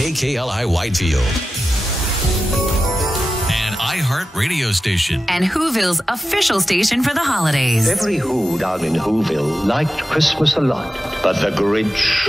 KKLI Widefield. An iHeart radio station. And Whoville's official station for the holidays. Every Who down in Whoville liked Christmas a lot, but the Grinch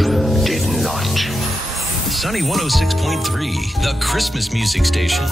did not. Sunny 106.3, the Christmas music station.